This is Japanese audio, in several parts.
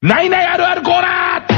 ないないあるあるコーナー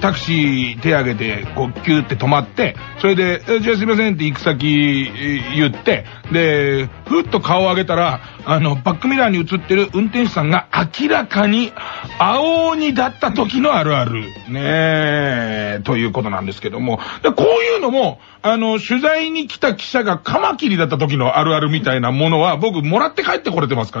タクシー手挙げて、こう、キューって止まって、それで、じゃあすいませんって行く先言って、で、ふっと顔を上げたら、あの、バックミラーに映ってる運転手さんが明らかに青鬼だった時のあるある。ねえ、ということなんですけども。でこういうのも、あの、取材に来た記者がカマキリだった時のあるあるみたいなものは、僕もらって帰ってこれてますか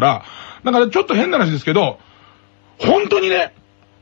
ら、だからちょっと変な話ですけど、本当にね、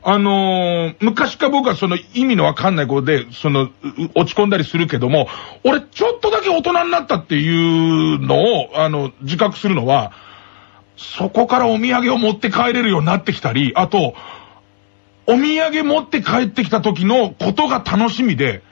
あのー昔から僕はその意味のわかんないことで、その、落ち込んだりするけども、俺ちょっとだけ大人になったっていうのを、あの、自覚するのは、そこからお土産を持って帰れるようになってきたり、あと、お土産持って帰ってきた時のことが楽しみで、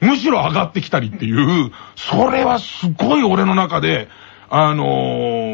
むしろ上がってきたりっていう、それはすごい俺の中で、あの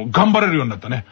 ー頑張れるようになったね。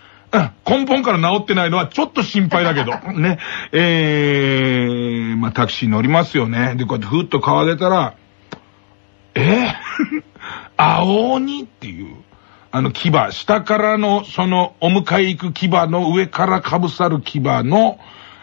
根本から治ってないのはちょっと心配だけど、ね。えー、まあ、タクシー乗りますよね。で、こうやってふっと顔上げたら、えー、青鬼っていう、あの牙、下からの、その、お迎え行く牙の上からかぶさる牙の、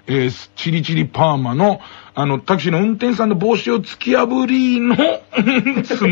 えー、チリチリパーマの、あの、タクシーの運転手さんの帽子を突き破りの、角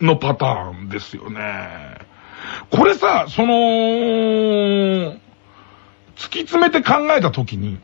のパターンですよね。これさ、その、突き詰めて考えたときに、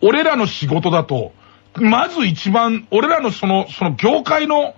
俺らの仕事だと、まず一番、俺らのその、その業界の、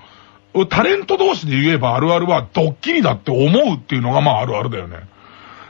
タレント同士で言えばあるあるはドッキリだって思うっていうのがまああるあるだよね。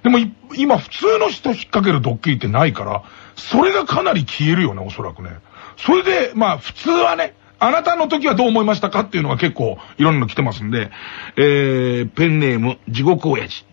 でも今普通の人引っ掛けるドッキリってないから、それがかなり消えるよね、おそらくね。それで、まあ普通はね、あなたの時はどう思いましたかっていうのが結構いろんなの来てますんで、えー、ペンネーム、地獄親父。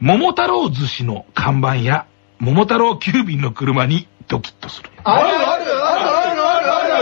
桃太郎寿司の看板や、桃太郎急便の車にドキッとする。あるあるあるあるあるある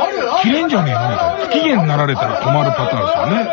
あるある切れんじゃねえの。不機嫌になられたら止まるパターンですよね。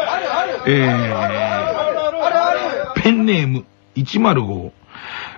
えー、ペンネーム105。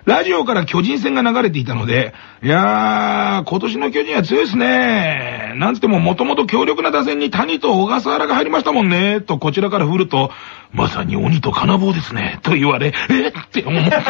ラジオから巨人戦が流れていたので、いやー、今年の巨人は強いですね。なんつってももともと強力な打線に谷と小笠原が入りましたもんね。とこちらから振ると、まさに鬼と金棒ですね。と言われ、えっ？て思った。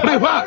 これは、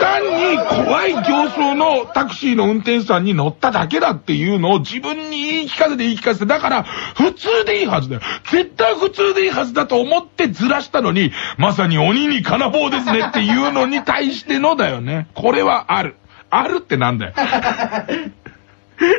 単に怖い形相のタクシーの運転手さんに乗っただけだっていうのを自分に言い聞かせて言い聞かせて、だから普通でいいはずだよ。絶対普通でいいはずだと思ってずらしたのに、まさに鬼に金棒ですねっていうのに対してのだよね。これはある。あるってなんだよ。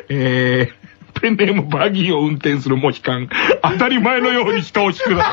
えー、ペンネームバギーを運転するモヒカン。当たり前のように人を引くだ。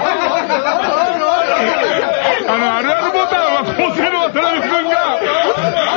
あの、あるあるボタンは、構成の渡辺くんが、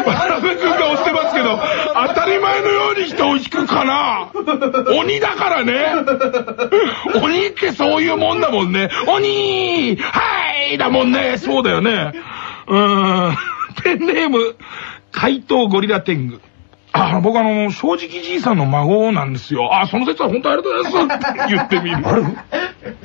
渡辺くんが押してますけど、当たり前のように人を引くかな？鬼だからね。鬼ってそういうもんだもんね。鬼はいだもんね。そうだよね。うーん。ペンネーム、怪盗ゴリラ天狗。あ、僕あの、正直じいさんの孫なんですよ。あ、その説は本当ありがとうございますって言ってみる。ある？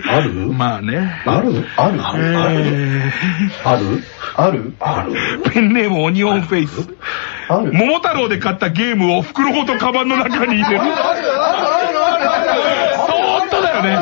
ある？まあね。ある？ある？ある？えある？ある？ある？ー、ペンネームオニオンフェイス。桃太郎で買ったゲームを袋ごとカバンの中に入れる。そーっとだよね。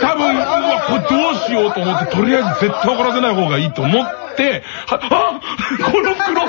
多分、うわ、これどうしようと思って、とりあえず絶対怒らせない方がいいと思って、は、あこの袋、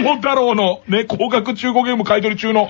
桃太郎のね、高額中古ゲーム買い取り中の、お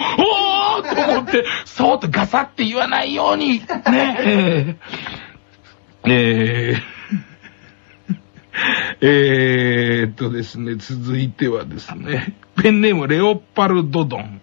ーと思って、そーっとガサって言わないように、ね、えー、えー、えーっとですね、続いてはですね、ペンネームレオパルドドン。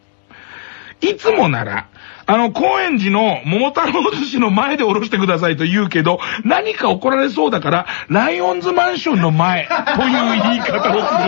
いつもなら、あの、高円寺の桃太郎寿司の前でおろしてくださいと言うけど、何か怒られそうだから、ライオンズマンションの前という言い方をする。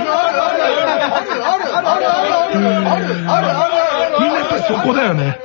みんなやっぱりそこだよね。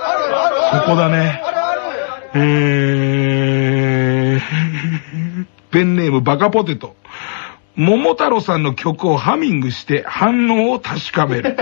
そこだね。えー、ペンネームバカポテト。桃太郎さんの曲をハミングして反応を確かめる。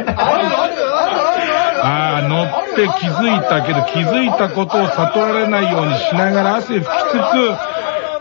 ああ、乗って気づいたけど気づいたことを悟られないようにしながら汗拭きつつ、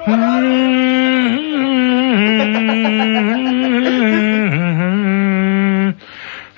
うーん、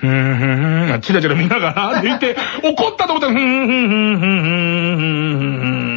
うーん、チラチラ見ながら歩いて、怒ったと思ったら、ふんふんふんふんふんうん、うん、うん、うん、うん、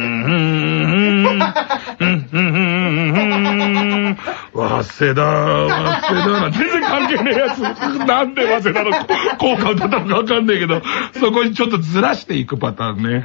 早稲田、早稲田な、全然関係ねえやつ。なんで早稲田の効果歌ったのかわかんないけど、そこにちょっとずらしていくパターンね。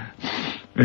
え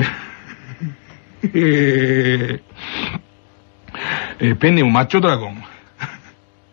ーえーペンネームマッチョドラゴン。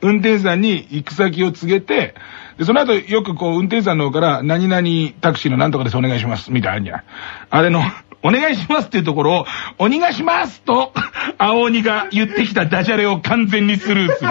運転手さんに行く先を告げて、で、その後よくこう運転手さんの方から何々タクシーのなんとかですお願いしますみたいなのあるじゃん。あれの、お願いしますっていうところを、お願いしますと、青鬼が言ってきたダジャレを完全にスルーする。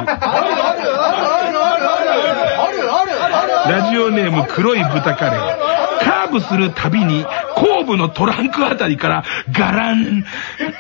ラジオネーム黒い豚カレー。カーブするたびに後部のトランクあたりからガラン、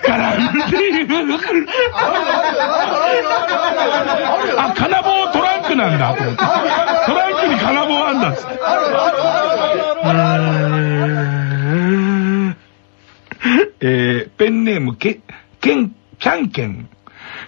ガランっていう。あ、金棒トランクなんだ。トランクに金棒あんだっつって。うーんえー、ペンネームけ、けん、キャンケン。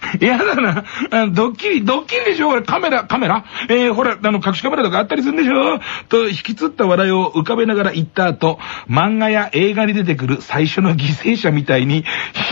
やだな。あドッキリ、ドッキリでしょ？これカメラ、カメラ？えー、ほら、あの、隠しカメラとかあったりするんでしょ？と、引きつった笑いを浮かべながら言った後、漫画や映画に出てくる最初の犠牲者みたいに、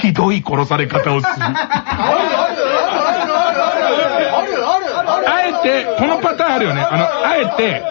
ひどい殺され方をする。あえて、このパターンあるよね。あの、あえて、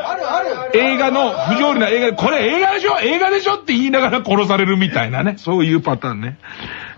映画の、不条理な映画で、これ映画でしょ映画でしょって言いながら殺されるみたいなね。そういうパターンね。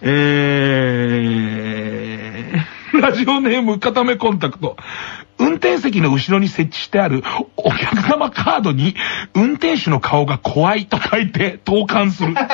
えー、ラジオネーム固めコンタクト。運転席の後ろに設置してあるお客様カードに、運転手の顔が怖いと書いて投函する。ラ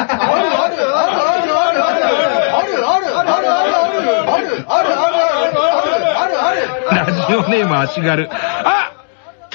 ジオネーム足軽。あ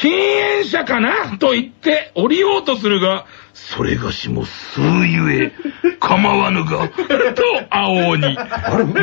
禁煙車かな？と言って降りようとするが、それがしも数ゆえ、構わぬが、と青鬼。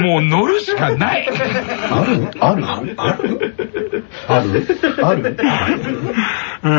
もう乗るしかない。ある？ある？ある？ある？ある？ある？うー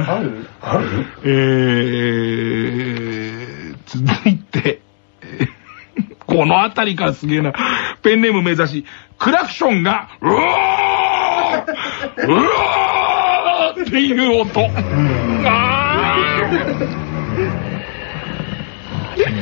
んある？ある？えー、続いて、え ーこの辺りからすげえな。ペンネーム目指し、クラクションが、うおー！うおーっていう音。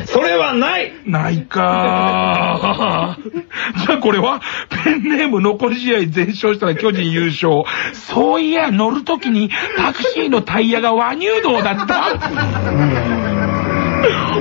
それはないないかー。じゃあこれは、ペンネーム残り試合全勝したら巨人優勝。そういや、乗るときにタクシーのタイヤが和乳道だった。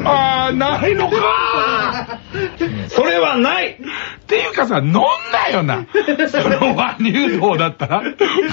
あー、ないのかそれはないっていうかさ、乗んなよな。その和乳道だったら。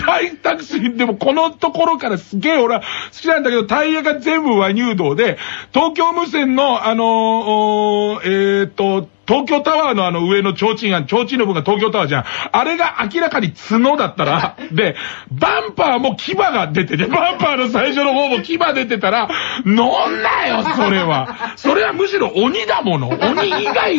タイタクシーでもこのところからすげえ俺は好きなんだけど、タイヤが全部和乳道で、東京無線のあの、ーえーっと、東京タワーのあの上の提灯が、提灯の部分が東京タワーじゃん。あれが明らかに角だったら、で、バンパーも牙が出てて、バンパーの最初の方も牙出てたら、乗んなよ、それは。それはむしろ鬼だもの。鬼以外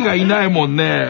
がいないもんね。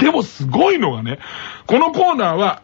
でもすごいのがね、このコーナーは、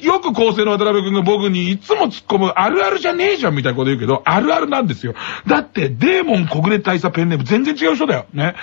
よく構成の渡辺くんが僕にいつも突っ込むあるあるじゃねえじゃんみたいなこと言うけど、あるあるなんですよ。だって、デーモン小暮大佐ペンネーム全然違う人だよ。ね。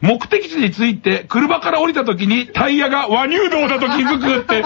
目的地に着いて、車から降りた時にタイヤが和乳道だと気づくって、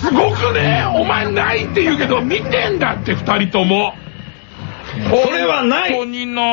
すごくねお前ないって言うけど、見てんだって二人とも。それはない本当になぁ。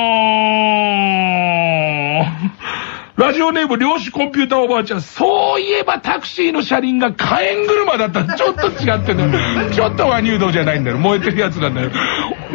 ラジオネーム漁師コンピューターおばあちゃん。そういえばタクシーの車輪が火炎車だったらちょっと違ってんだよ。ちょっとは入道じゃないんだよ。燃えてるやつなんだよ。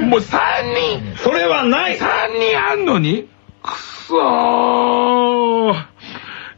もう3人。それはない !3 人あんのにくそー。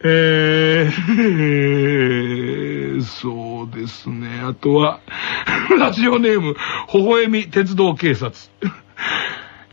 えー、そうですね。あとは、ラジオネーム、微笑み鉄道警察。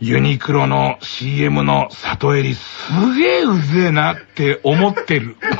ユニクロの CM の里襟すげえうぜえなって思ってる。これ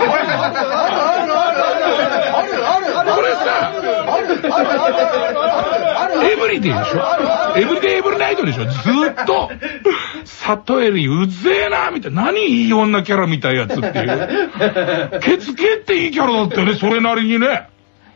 さ、エブリデイでしょ？エブリデイエブリナイトでしょ？ずっと、里襟うぜえなみたいな。何いい女キャラみたいやつっていう。ケツケっていいキャラだったよね、それなりにね。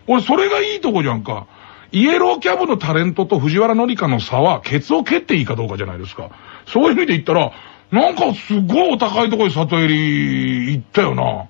俺、それがいいとこじゃんか。イエローキャブのタレントと藤原紀香の差は、ケツを蹴っていいかどうかじゃないですか。そういう意味で言ったら、なんかすごいお高いとこに里襟行ったよな。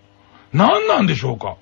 何なんでしょうか？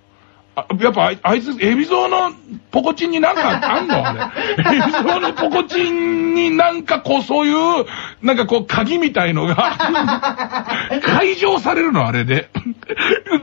あやっぱあいつ、エビゾウのポコチンになんかあんの？あれ。エビゾウのポコチンになんかこうそういう、なんかこう鍵みたいのが、解錠されるの？あれで。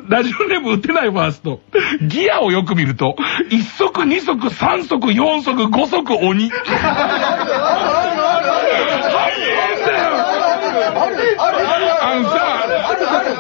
ラジオネーム打てないファースト。ギアをよく見ると、1足、2足、3足、4足、5足鬼。大変だよあのさ、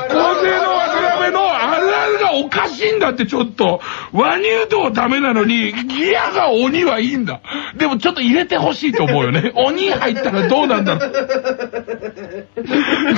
構成の渡辺のあるあるがおかしいんだってちょっと。和乳道ダメなのに、ギアが鬼はいいんだ。でもちょっと入れてほしいと思うよね。鬼入ったらどうなんだろう。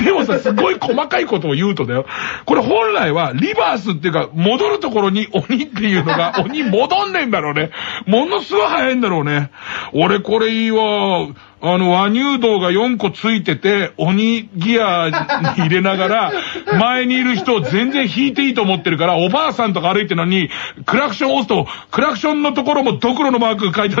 でもさ、すごい細かいことを言うとだよ。これ本来はリバースっていうか、戻るところに鬼っていうのが、鬼戻んねえんだろうね。ものすごい早いんだろうね。俺これいいわ。あの、和乳道が4個ついてて、鬼ギアに入れながら、前にいる人を全然引いていいと思ってるから、おばあさんとか歩いてるのに、クラクションを押すと、クラクションのところもドクロのマークが書いてあ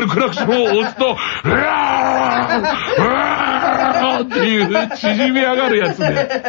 るクラクションを押すと、うわーうわーっていう縮み上がるやつで。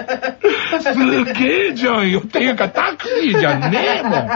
すげえじゃんよ。っていうか、タクシーじゃねえもん。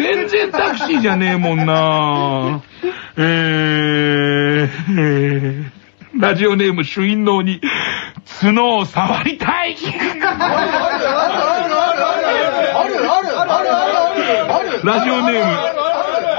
全然タクシーじゃねえもんなえー、えーラジオネーム主因能に角を触りたい。ラジオネーム、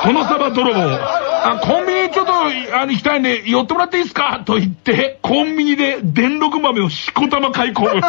このサバ泥棒。あ、コンビニちょっと、あの、行きたいんで、寄ってもらっていいですか？と言って、コンビニで電力豆をしこたま買い込む。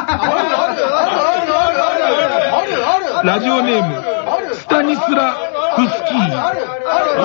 ラジオネーム、スタニスラ・フスキー。い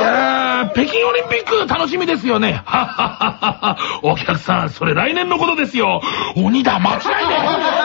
やー、北京オリンピック楽しみですよね。はっはっはっは。お客さん、それ来年のことですよ。鬼だ、間違いね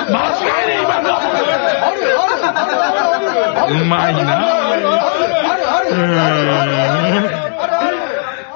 え。間違いねえ、今の。うまいな。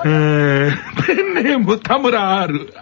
えー、ペンネーム田村 R。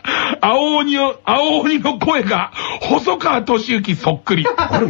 青鬼の、青鬼の声が、細川俊之そっくり。ある？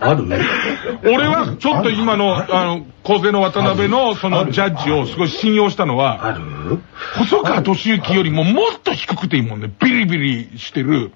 ある？俺は、ちょっと今の、あの、構成の渡辺の、その、ジャッジをすごい信用したのは、細川俊之よりももっと低くていいもんね。ビリビリしてる。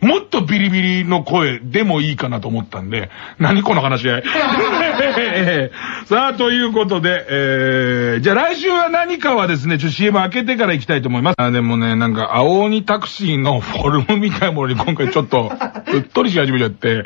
もっとビリビリの声でもいいかなと思ったんで、何この話し合い。さあ、ということで、えー、じゃあ来週は何かはですね、ちょっと CM 開けてから行きたいと思います。あでもね、なんか、青鬼タクシーのフォルムみたいなものに今回ちょっと、うっとりし始めちゃって、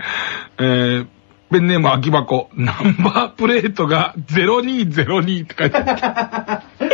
えー、ペンネーム空き箱。ナンバープレートが0202って書いてある。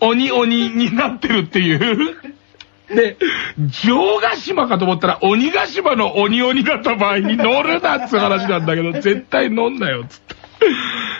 鬼鬼になってるっていうで、城ヶ島かと思ったら鬼ヶ島の鬼鬼だった場合に乗るなっつう話なんだけど、絶対乗んなよっつって。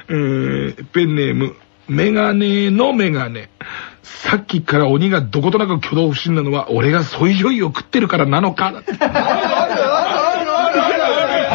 えー、ペンネーム、メガネのメガネ。さっきから鬼がどことなく挙動不審なのは、俺がソイジョイを食ってるからなのか。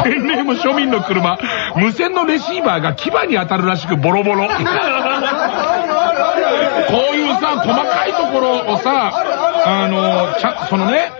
ペンネーム庶民の車。無線のレシーバーが牙に当たるらしくボロボロ。こういうさ、細かいところをさ、あの、ちゃ、そのね、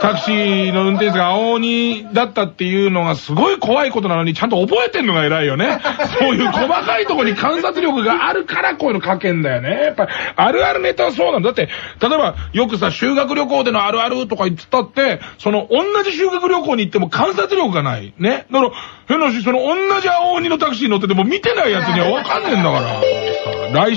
タクシーの運転手が青鬼だったっていうのがすごい怖いことなのにちゃんと覚えてんのが偉いよね。そういう細かいとこに観察力があるからこういうの書けんだよね。やっぱあるあるネタはそうなんだ。だって、例えばよくさ、修学旅行でのあるあるとか言ってたって、その同じ修学旅行に行っても観察力がない。ね。だから、変なし、その同じ青鬼のタクシー乗ってても見てないやつにはわかんねえんだから。来週で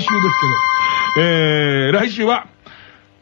すけど。えー、来週は、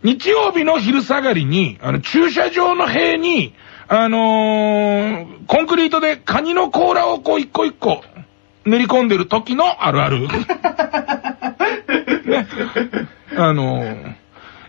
日曜日の昼下がりに、あの、駐車場の塀に、あのー、コンクリートでカニの甲羅をこう一個一個練り込んでる時のあるある。ね。あのー、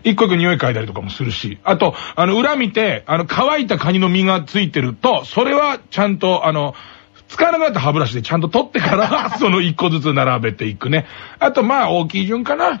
一個一個匂い嗅いだりとかもするし。あと、あの、裏見て、あの、乾いたカニの身がついてると、それはちゃんと、あの、使わなくなった歯ブラシでちゃんと取ってから、その一個ずつ並べていくね。あと、まあ、大きい順かな。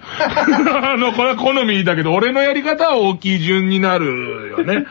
あの、これは好みだけど、俺のやり方は大きい順になるよね。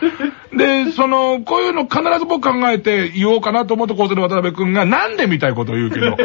で、その、こういうの必ず僕考えて言おうかなと思って、こうする渡辺くんが、なんでみたいことを言うけど、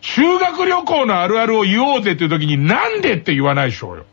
修学旅行のあるあるを言おうぜっていう時に、なんでって言わないでしょうよ。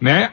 ね。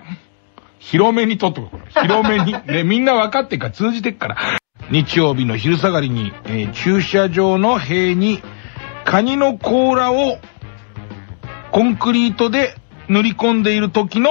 広めにとっとく。広めに。ね、みんな分かってっから通じてっから。日曜日の昼下がりに、えー、駐車場の塀にカニの甲羅をコンクリートで塗り込んでいる時の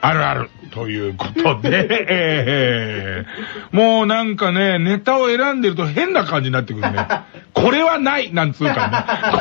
あるあるということで、えー、もうなんかね、ネタを選んでると変な感じになってくるね。これはないなんつうか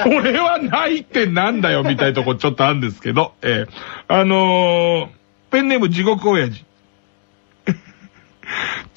ね。これはないってなんだよみたいなとこちょっとあるんですけど、えー、あのー、ペンネーム地獄親父。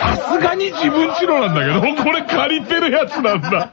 さすがに自分ちのなんだけど、これ借りてるやつなんだ。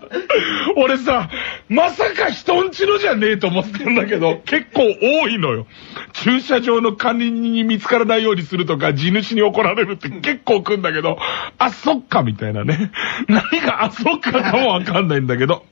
俺さ、まさか人んちのじゃねえと思ってんだけど、結構多いのよ。駐車場の管理人に見つからないようにするとか、地主に怒られるって結構来んだけど、あ、そっか、みたいなね。何があ、そっかかもわかんないんだけど。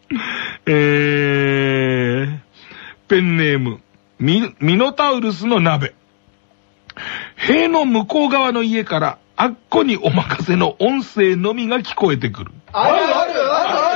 えー、ペンネーム、ミミノタウルスの鍋。塀の向こう側の家から、あっこにお任せの音声のみが聞こえてくる。あるあるあるあ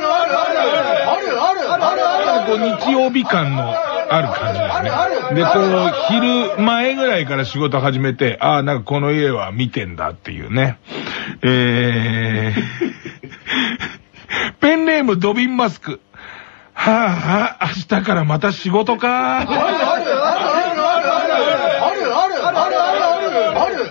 るあるあるあるあるあるあるあるこう日曜日感のある感じですね。で、こう、昼前ぐらいから仕事始めて、ああ、なんかこの家は見てんだっていうね。えー、ペンネームドビンマスク。はあはあ、明日からまた仕事か。こ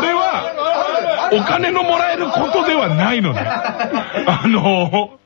れは、お金のもらえることではないのね。あの、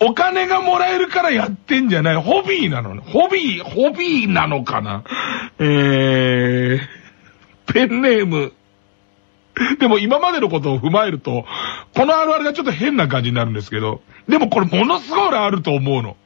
お金がもらえるからやってんじゃない。ホビーなのね。ホビー、ホビーなのかな。えー、ペンネーム。でも今までのことを踏まえると、このあるあるがちょっと変な感じになるんですけど、でもこれものすごい俺あると思うの。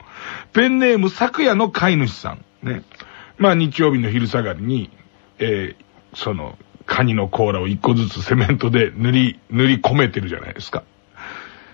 ペンネーム昨夜の飼い主さん。ね。まあ日曜日の昼下がりに、えー、その、カニの甲羅を一個ずつセメントで塗り、塗り込めてるじゃないですか。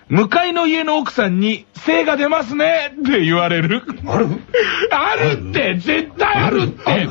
向かいの家の奥さんに、精が出ますね。って言われる。ある？あるって絶対あるって。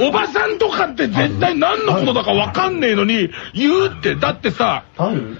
おばさんとかって絶対何のことだかわかんねえのに言うって。だってさ、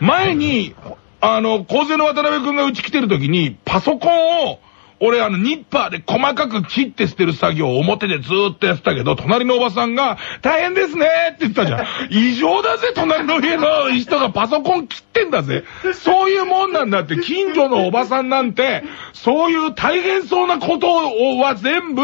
前に、あの、公然の渡辺くんがうち来てる時に、パソコンを、俺あの、ニッパーで細かく切って捨てる作業を表でずーっとやってたけど、隣のおばさんが、大変ですねって言ってたじゃん。異常だぜ、隣の家の人がパソコン切ってんだぜ。そういうもんなんだって、近所のおばさんなんて、そういう大変そうなことをは全部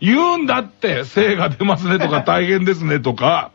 言うんだって、精が出ますねとか大変ですねとか、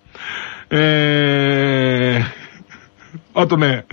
えー、あとね、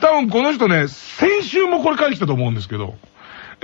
多分この人ね、先週もこれ書いてきたと思うんですけど、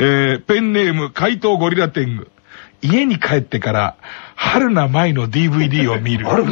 えー、ペンネーム、怪盗ゴリラテング。家に帰ってから、春名舞の DVD を見る。ある？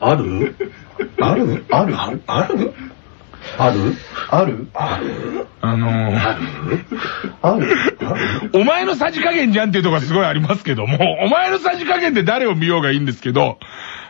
ある？ある？ある？ある？ある？ある？あるある？あのー、ある？お前のさじ加減じゃんっていうところがすごいありますけども、お前のさじ加減で誰を見ようがいいんですけど、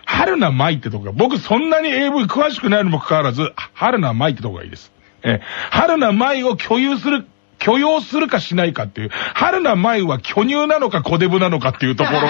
春名舞ってとこが、僕そんなに AV 詳しくないのもかかわらず、春名舞ってとこがいいです。え、春名舞を共有する、許容するかしないかっていう、春名舞は巨乳なのか小デブなのかっていうところ。を、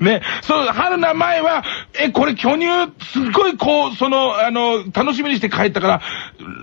ね、そう、春名前は、え、これ巨乳、すっごいこう、その、あの、楽しみにして帰ったから、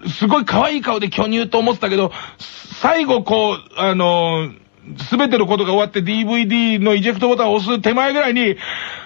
すごい可愛い顔で巨乳と思ってたけど、最後こう、あの、すべてのことが終わって DVD のイジェクトボタンを押す手前ぐらいに、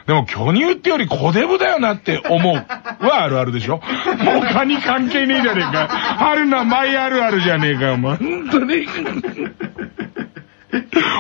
でも巨乳ってより小デブだよなって思う。はあるあるでしょ？他に関係ねえじゃねえか。春名前あるあるじゃねえか、お前。本当に。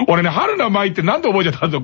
俺ね、春名舞ってなんで覚えちゃったんだ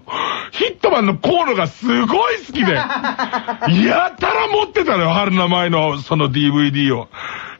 ヒットマンのコールがすごい好きで、やたら持ってたのよ、春名舞のその DVD を。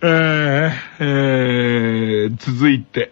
えー、えー、続いて。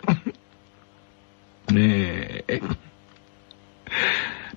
ねえ。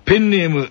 ペンネーム、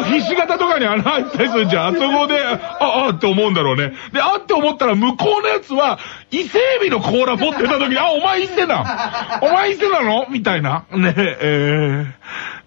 ひし形とかに穴開いたりするじゃん。あそこで、あ、あって思うんだろうね。で、あって思ったら向こうのやつは、伊勢海老の甲羅持ってた時に、あ、お前伊勢だお前伊勢なの？みたいな。ねえ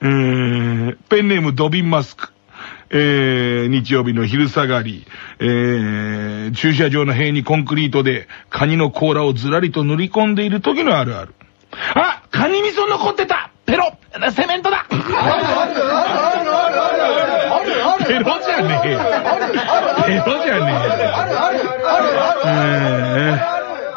ー、えー、ペンネームドビンマスク。えー、日曜日の昼下がり、えー、駐車場の塀にコンクリートでカニの甲羅をずらりと塗り込んでいる時のあるある。あカニ味噌残ってたペロセメントだペロじゃねえよ。ペロじゃねえよ。えー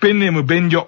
ペンネーム便所。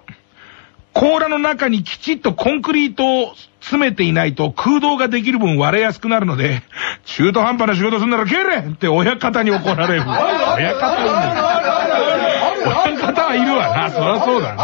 甲羅の中にきちっとコンクリートを詰めていないと空洞ができる分割れやすくなるので、中途半端な仕事すんなら帰れって親方に怒られる。親方親方はいるわな。そりゃそうだな。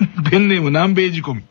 えー、ペンネーム南米仕込み。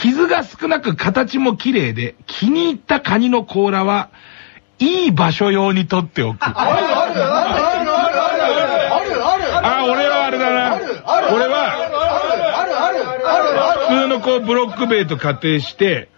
傷が少なく形も綺麗で気に入ったカニの甲羅は、いい場所用に取っておく。あ、俺はあれだな。俺は、普通のこうブロック塀と仮定して、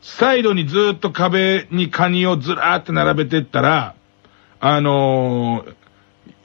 サイドにずっと壁にカニをずらーって並べてったら、あの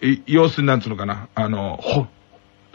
ー、要するになんつうのかな、あのー、ほ、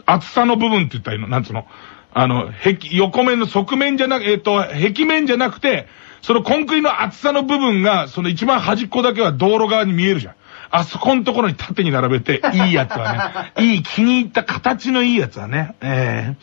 厚さの部分って言ったらいいのなんつうのあの、壁、横面の側面じゃなく、えっ、ー、と、壁面じゃなくて、そのコンクリの厚さの部分が、その一番端っこだけは道路側に見えるじゃん。あそこのところに縦に並べて、いいやつはね、いい気に入った形のいいやつはね、え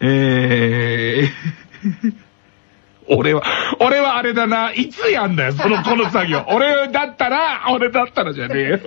ー、えー、俺は、俺はあれだな、いつやんだよ、その、この作業。俺だったら、俺だったらじゃねえよ。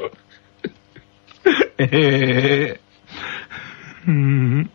えー、うん。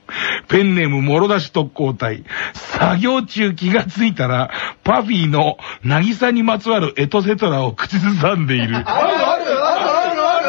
ペンネームもろ出し特攻隊。作業中気がついたら、パフィーの渚にまつわるエトセトラを口ずさんでいる。あるあるあるあるあ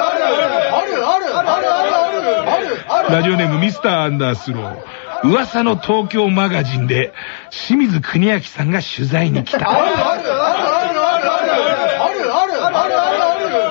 るあるあるあるラジオネームミスターアンダースロー。噂の東京マガジンで清水国明さんが取材に来た。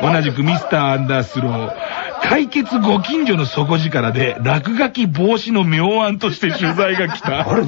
同じくミスターアンダースロー。解決ご近所の底力で落書き防止の妙案として取材が来た。ある？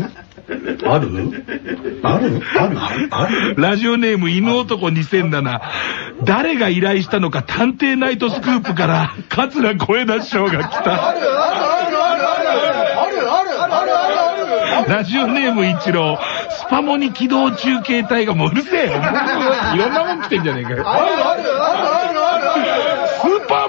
ある？ある？ある？ある？ラジオネーム犬男2007。誰が依頼したのか探偵ナイトスクープから桂声出し賞が来た。ラジオネーム一郎。スパモニ機動中継隊がもううる？せえよ。いろんなもん来てんじゃねえかよ。パー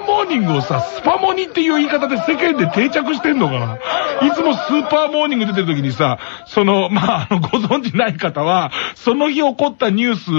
モーニングをさ、スパモニっていう言い方で世間で定着してんのかな？いつもスーパーモーニング出てる時にさ、その、まあ、あの、ご存知ない方は、その日起こったニュース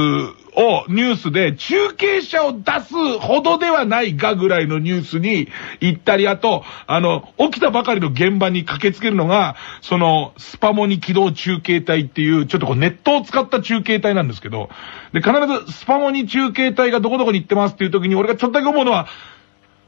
を、ニュースで中継者を出すほどではないがぐらいのニュースに行ったり、あと、あの、起きたばかりの現場に駆けつけるのが、その、スパモニ起動中継隊っていう、ちょっとこうネットを使った中継隊なんですけど、で、必ずスパモニ中継隊がどこどこに行ってますっていう時に、俺がちょっとだけ思うのは、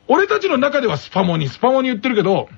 俺たちの中ではスパモに、スパモに言ってるけど、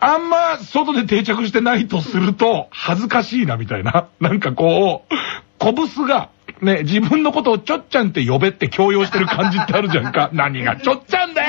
あんま外で定着してないとすると恥ずかしいなみたいな。なんかこう、コブスが、ね、自分のことをちょっちゃんって呼べって強要してる感じってあるじゃんか。何がちょっちゃんだよ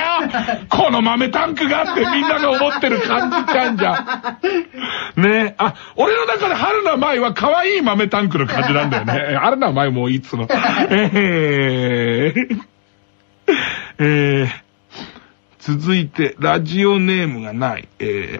この豆タンクがってみんなが思ってる感じちゃんじゃん。ねあ、俺の中で春菜舞は可愛い豆タンクの感じなんだよね。春菜舞もういいっつの。えー、えー続いて、ラジオネームがない、え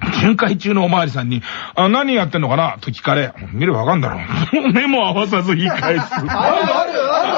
ー、巡回中のおまわりさんに、あ、何やってんのかな？と聞かれ、見ればわかんだろう。目も合わさず言い返す。あるあるある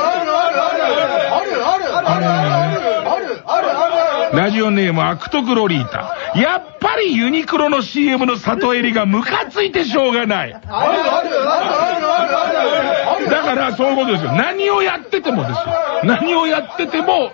ラジオネーム悪徳ロリータ。やっぱりユニクロの CM の里襟がムカついてしょうがない。あるあるあるあるだからそういうことですよ。何をやっててもですよ。何をやってても、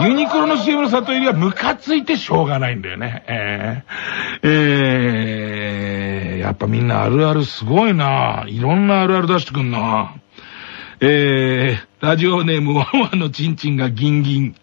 ユニクロの CM の里入りはムカついてしょうがないんだよね。えー、えー、やっぱみんなあるあるすごいないろんなあるある出してくんなえー、ラジオネームワンワンのチンチンがギンギン。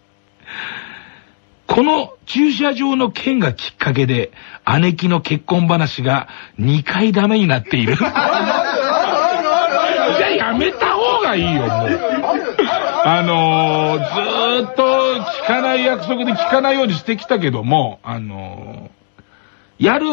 この駐車場の件がきっかけで、姉貴の結婚話が2回ダメになっている。めた方がいいよ、もう。あのー、ずっと聞かない約束で聞かないようにしてきたけども、あのー、やる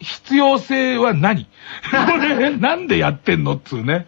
必要性は何？これ、なんでやってんのっつうね。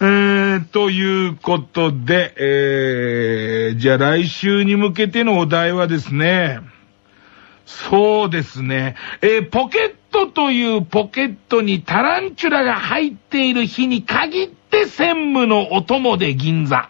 えー、ということで、えー、じゃあ来週に向けてのお題はですね、そうですね、えー、ポケットというポケットにタランチュラが入っている日に限って専務のお供で銀座。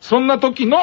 そんな時の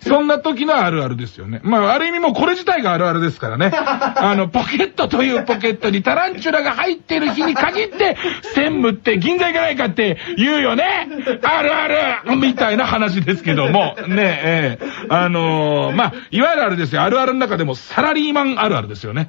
そんな時のあるあるですよね。まあ、ある意味もうこれ自体があるあるですからね。あの、ポケットというポケットにタランチュラが入ってる日に限って、専務って銀座行かないかって言うよね。あるあるみたいな話ですけども、ねえ、えあのー、まあ、いわゆるあれですよ。あるあるの中でもサラリーマンあるあるですよね。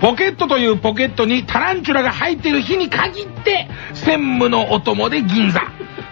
ポケットというポケットにタランチュラが入ってる日に限って、専務のお供で銀座。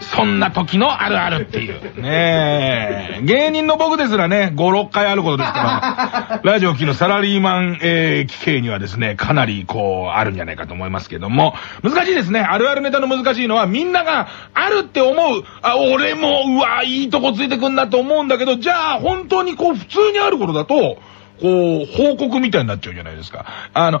そんな時のあるあるっていう。ねえ。芸人の僕ですらね、5、6回あることですから、ラジオ機のサラリーマン、えー、奇形にはですね、かなりこう、あるんじゃないかと思いますけども、難しいですね。あるあるネタの難しいのは、みんながあるって思う、あ、俺も、うわ、いいとこついてくんなと思うんだけど、じゃあ、本当にこう、普通にあることだと、こう、報告みたいになっちゃうじゃないですか。あの、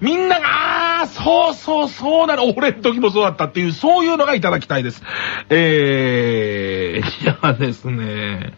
みんなが、ああ、そうそうそうなの、俺の時もそうだったっていう、そういうのがいただきたいです。えー、じゃあですね、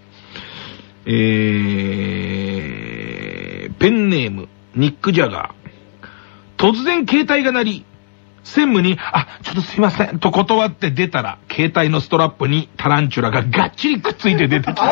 えー、ペンネーム、ニック・ジャガー。突然携帯が鳴り、専務に、あ、ちょっとすいません、と断って出たら、携帯のストラップにタランチュラががっちりくっついて出てきた。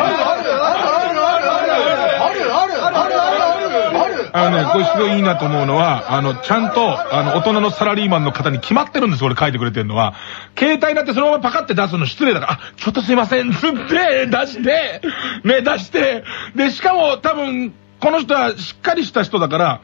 あのね、これすごいいいなと思うのは、あの、ちゃんと、あの、大人のサラリーマンの方に決まってるんです、これ書いてくれてるのは。携帯だってそのままパカって出すの失礼だから、あ、ちょっとすいません、つって出して、ね、出して、で、しかも多分、この人はしっかりした人だから、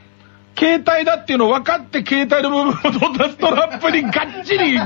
携帯だっていうのを分かって携帯の部分を取ったストラップにがっちり、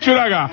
チュラが、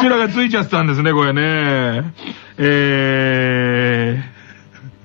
チュラがついちゃってたんですね、これね。え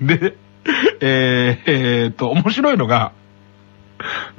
ー、で、えー、っと、面白いのが、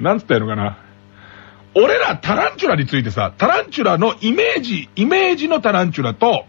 なんつったのかな。俺らタランチュラについてさ、タランチュラのイメージ、イメージのタランチュラと、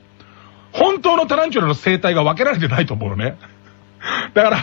本当のタランチュラの生態が分けられてないと思うのね。だから、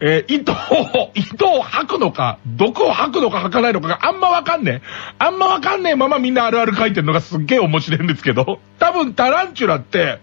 えー、糸を、糸を吐くのか、毒を吐くのか吐かないのかがあんまわかんねえ。あんまわかんねえままみんなあるある書いてるのがすっげえ面白いんですけど、多分タランチュラって、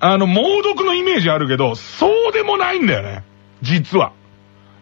あの、猛毒のイメージあるけど、そうでもないんだよね。実は。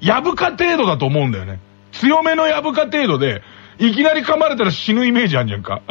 やぶか程度だと思うんだよね。強めのやぶか程度で、いきなり噛まれたら死ぬイメージあんじゃんか。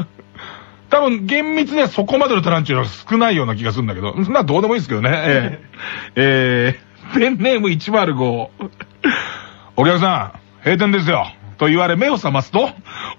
多分、厳密にはそこまでのタランチュラは少ないような気がするんだけど、まあどうでもいいですけどね。えー、えー、ペンネーム105。お客さん、閉店ですよ。と言われ目を覚ますと、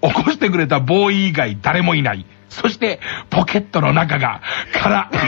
起こしてくれたボーイ以外誰もいない。そして、ポケットの中が、から。も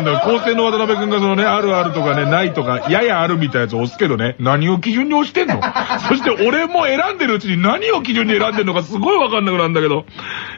うね、あるの渡辺るがそのね、あるあるとかね、ないとか、ややあるみたいなやつ押すけどね、何を基準に押してんのそして俺も選んでるうちに何を基準に選んでるのかすごいわかんなくなるんだけど、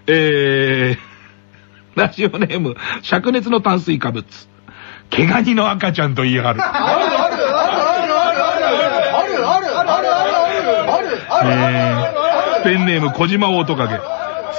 えー、ラジオネーム、灼熱の炭水化物。毛ガニの赤ちゃんと言い張る。えー、ペンネーム小島大トカゲ。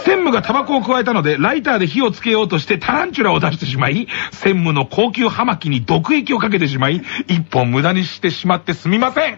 専務がタバコを加えたので、ライターで火をつけようとしてタランチュラを出してしまい、専務の高級葉巻に毒液をかけてしまい、一本無駄にしてしまってすみません。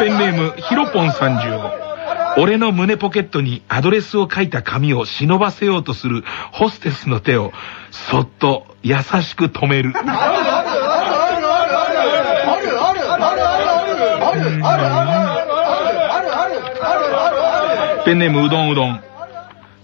ペンネーム、ヒロポン35。俺の胸ポケットにアドレスを書いた紙を忍ばせようとするホステスの手を、そっと優しく止める。ペンネームうどんうどん。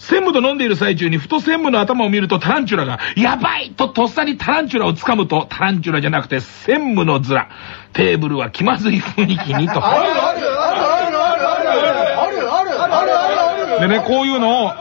専務と飲んでいる最中にふと専務の頭を見るとタランチュラが、やばいととっさにタランチュラを掴むと、タランチュラじゃなくて専務の面。テーブルは気まずい雰囲気にと。あるあるあるあるあるあるあるあるあるあるでね、こういうのを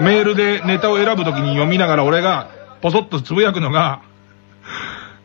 メールでネタを選ぶときに読みながら俺がポソッとつぶやくのが、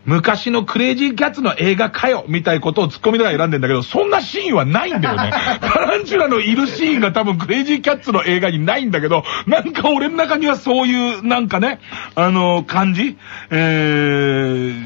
昔のクレイジーキャッツの映画かよみたいことを突っ込みながら選んでんだけど、そんなシーンはないんだよね。タランチュラのいるシーンが多分クレイジーキャッツの映画にないんだけど、なんか俺の中にはそういう、なんかね、あの、感じ？えー、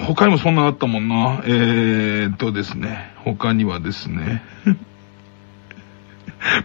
他にもそんなあったもんな。えーっとですね、他にはですね、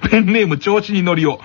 ペンネーム調子に乗りを。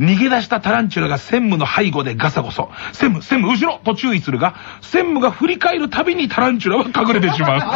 逃げ出したタランチュラが専務の背後でガサゴソ。専務、専務、後ろと注意するが、専務が振り返るたびにタランチュラは隠れてしまう。だか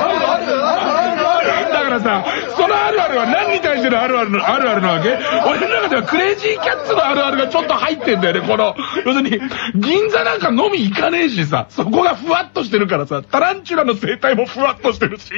らさ、そのあるあるは何に対してのあるあるの、あるあるなわけ？俺の中ではクレイジーキャッツのあるあるがちょっと入ってんだよね、この。要するに、銀座なんか飲み行かねえしさ、そこがふわっとしてるからさ、タランチュラの生態もふわっとしてるし。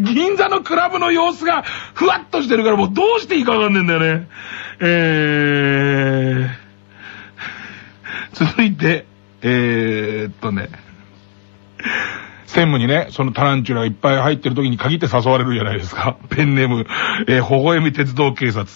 銀座のクラブの様子がふわっとしてるからもうどうしていいかわかんねえんだよね。えー、続いて、えー、っとね、専務にね、そのタランチュラがいっぱい入ってる時に限って誘われるじゃないですか。ペンネーム、えー、微笑み鉄道警察。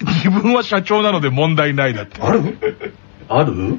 自分は社長なので問題ないだって。あある？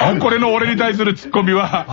あこれの俺に対するツッコミは、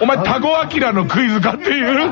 お前、タゴアキラのクイズかっていう、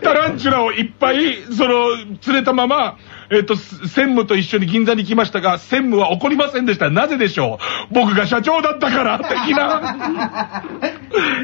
タランチュラをいっぱい、その、連れたまま、えっと、専務と一緒に銀座に来ましたが、専務は怒りませんでした。なぜでしょう？僕が社長だったから、的な。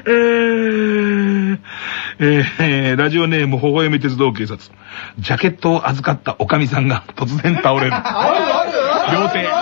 えー、えー、ラジオネーム、微笑み鉄道警察。ジャケットを預かったおかみさんが突然倒れる？ある？ある？両手。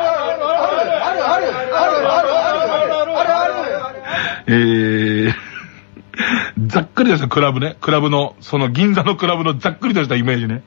ざっくりとしたクラブね。クラブの、その銀座のクラブのざっくりとしたイメージね。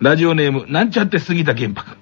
ラジオネーム、なんちゃって杉田玄白。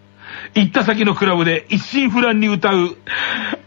行った先のクラブで一心不乱に歌う、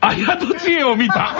あやと知恵を見た。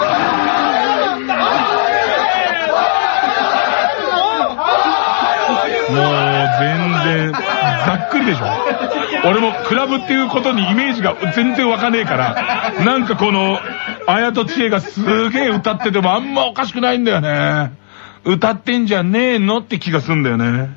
もう、全然、ざっくりでしょ俺もクラブっていうことにイメージが全然わかねえから、なんかこの、あやと知恵がすげえ歌っててもあんまおかしくないんだよね。歌ってんじゃねえのって気がすんだよね。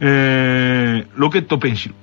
えー、ロケットペンシル。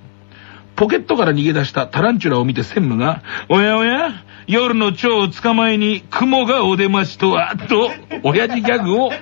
ポケットから逃げ出したタランチュラを見て専務が、おやおや、夜の蝶を捕まえに雲がお出ましとは、と、親父ギャグを放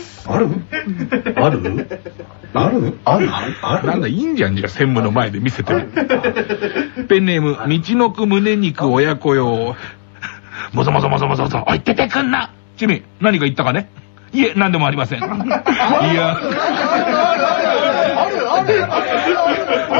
つ。ある？ある？ある？ある？ある？なんだ、いいんじゃん、じゃあ専務の前で見せても。ペンネーム、道のく胸肉親子用。もぞもぞもぞもぞもぞ、おい、出てくんなチミ、何か言ったかね？いえ、何でもありません。いや。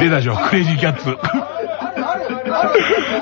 出たでしょ、クレイジーキャッツ。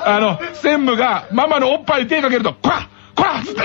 あの、専務がママのおっぱいに手かけると、こらこらつって、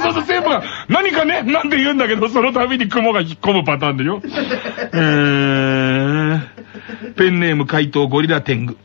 そうそう、専務が何かね、なんて言うんだけど、その度に雲が引っ込むパターンでよ。えー、ペンネーム怪盗ゴリラ天狗。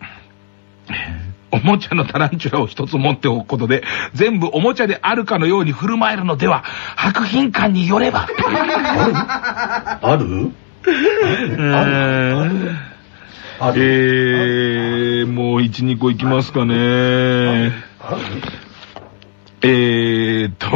おもちゃのタランチュラを一つ持っておくことで、全部おもちゃであるかのように振る舞えるのでは、博品館によれば。ある？ある？ある？えー、もう1、2個いきますかね。えーと、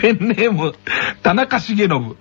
ペンネーム、田中重信。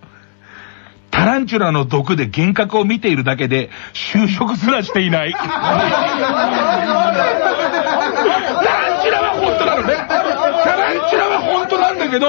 タランチュラの毒で幻覚を見ているだけで、就職すらしていない。タランチュラは本当なのね。タランチュラは本当なんだけど、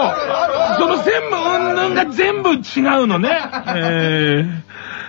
その専務云々が全部違うのね。えー、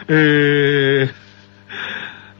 え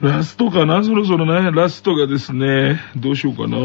ー、ラストかな？そろそろね、ラストがですね、どうしようかな。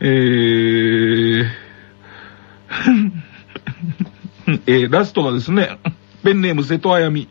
えー、えー、ラストがですね、ペンネーム瀬戸あやみ。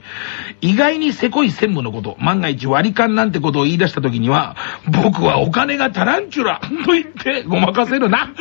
意外にせこい専務のこと、万が一割り勘なんてことを言い出した時には、僕はお金がタランチュラと言ってごまかせるな。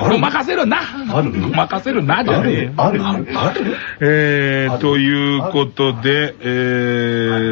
ごまかせるな。ある？ごまかせるなじゃねえ。ある？ある？ある？えー、ということで、え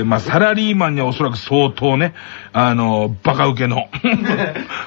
ー、まあ、サラリーマンにはおそらく相当ね、あの、バカ受けの、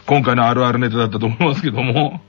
今回のあるあるネタだったと思いますけども、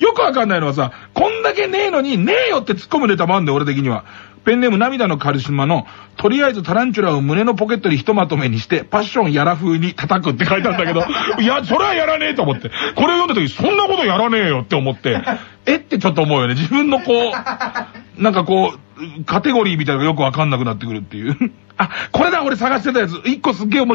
よくわかんないのはさ、こんだけねえのに、ねえよって突っ込むネタもあんだよ、俺的には。ペンネーム涙のカリスマの、とりあえずタランチュラを胸のポケットにひとまとめにして、パッションやら風に叩くって書いてあるんだけど、いや、それはやらねえと思って。これを読んだ時、そんなことやらねえよって思って、えってちょっと思うよね。自分のこう、なんかこう、カテゴリーみたいなのがよくわかんなくなってくるっていう。あ、これだ、俺探してたやつ。一個すっげえ面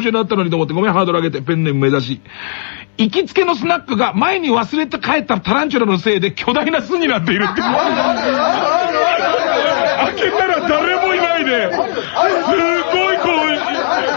白いなったのにと思って、ごめん、ハードル上げて、ペンネーム目指し。行きつけのスナックが前に忘れて帰ったタランチュラのせいで巨大な巣になっているって。けたら誰もいないで、すごいこう、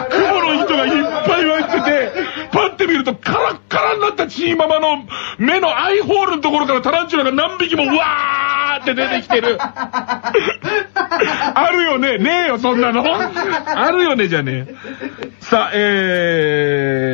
雲の糸がいっぱい湧いてて、パッて見るとカラッカラになったチーママの目のアイホールのところからタランチュラが何匹もわーって出てきてる。あるよねねえよ、そんなの。あるよね、じゃねえ。さあ、え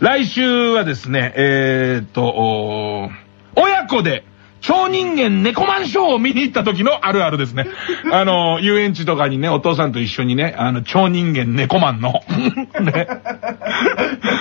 ー、来週はですね、えー、っと、親子で、超人間猫マンショーを見に行った時のあるあるですね。あの、遊園地とかにね、お父さんと一緒にね、あの、超人間猫マンの、ね、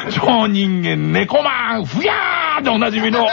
超人間猫マン、ふやーっておなじみの、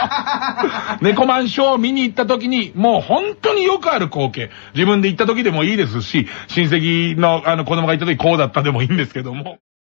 猫マンショーを見に行った時に、もう本当によくある光景。自分で行った時でもいいですし、親戚のあの子供が行った時こうだったでもいいんですけども。